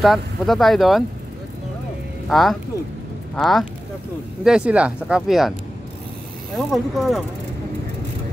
Punta, punta tayo doon? Ha? Ha? Hindi sila, sa kapihan. Ewan ko, hindi ko alam.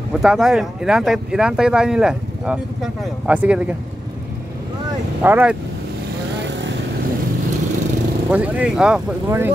Punta tayo, inantay, inantay tayo nila. Oh. Ah, sige, sige. Alright. Boss, Morning. oh, good morning.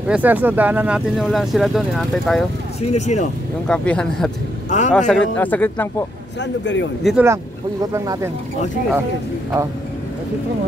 Kuya Celso, daanan natin yung ulan sila doon. Inantay tayo. Sino sino? Yung kapihan natin. Ah, oh, saglit, oh, saglit lang po. Saan lugar yun? Dito lang. Pag-ikot lang natin. Oh, sige, sige. sige. Oh.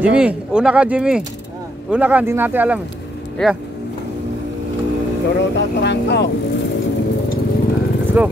Jimmy, una ka Jimmy. Ah, Una ka, hindi natin alam. Kaya, Sorota Trangkaw. let's go.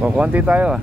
Kukunti tayo ah.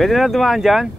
Bedene Duvancan.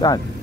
Done.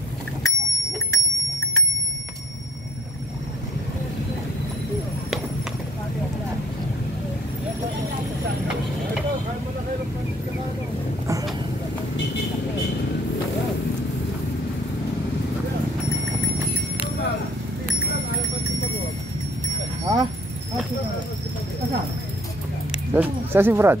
Sa, si Brad?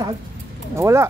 Lahat. Ah, Wala.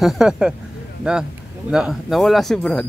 na, na nawala si Brad.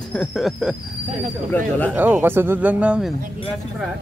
Brad, wala? Oo, oh, kasunod lang namin. Wala si Brad.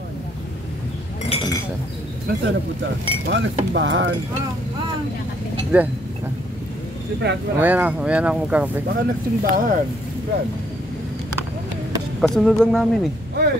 Nasaan na punta? Baka nagsimbahan. Hindi. Si Brad, Mamaya na, mamaya na ako magkakape. Baka nagsimbahan. Brad. Kasunod lang namin eh. Oy!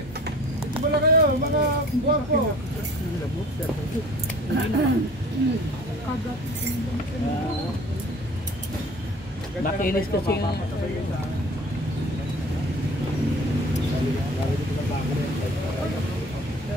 Wala kayo, mga guwapo. Makinis kasi yung...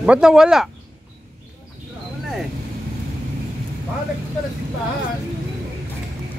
Ba't nawala? Wala eh. Baka nagpunta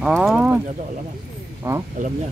Ah. ah. Alam niya oh. to, alam hmm. mo. Ah? Alam niya.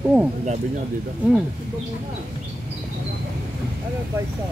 Oo. Oh. Sinabi niya dito. Mm. Ano ba ito?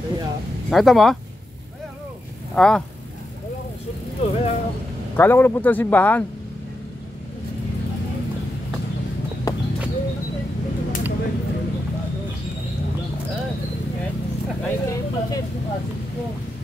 Kaya. Nakita mo? Ah. Kala ko napunta sa simbahan. Ay, 10%.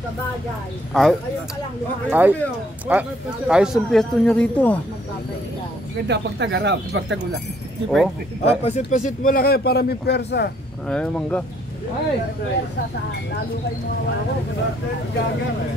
Kabagay. Ay, Ayun ay, ay, ayos ang pwesto nyo rito. Maganda pag tagarap, pag. Oh, diba? ah. ah, pasit-pasit mo lang kayo para may pwersa. ay, mangga. Ay! Sa saan, lalo kayo mawawala. Gagal eh.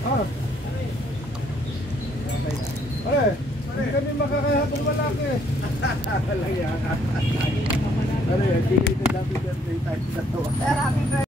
Ah. Pare, hindi kami makakahabang malaki. Wala yan. Pare, hindi kita dapat yan tayo sa tawa.